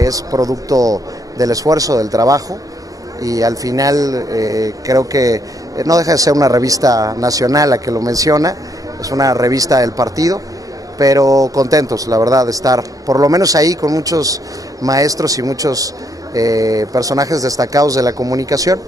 es producto del esfuerzo, del trabajo y al final eh, creo que no deja de ser una revista nacional la que lo menciona, es una revista del partido, pero contentos, la verdad, de estar por lo menos ahí con muchos maestros y muchos eh, personajes destacados de la comunicación.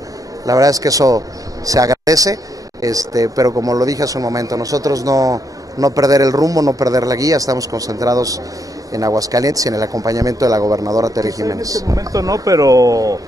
La verdad es que eso se agradece, este, pero como lo dije hace un momento, nosotros no, no perder el rumbo, no perder la guía, estamos concentrados en Aguascalientes y en el acompañamiento de la gobernadora Terry Jiménez. En este momento no, pero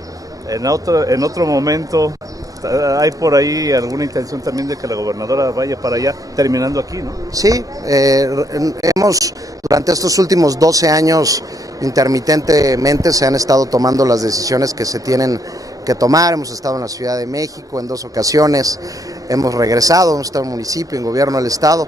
en otro, en otro momento hay por ahí alguna intención también de que la gobernadora vaya para allá, terminando aquí, ¿no? Sí, eh, hemos durante estos últimos 12 años intermitentemente se han estado tomando las decisiones que se tienen que tomar. Hemos estado en la Ciudad de México en dos ocasiones, hemos regresado, hemos estado en el municipio, en gobierno del Estado.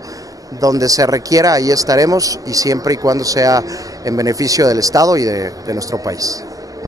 Donde se requiera, ahí estaremos y siempre y cuando sea en beneficio del Estado y de, nuestro país.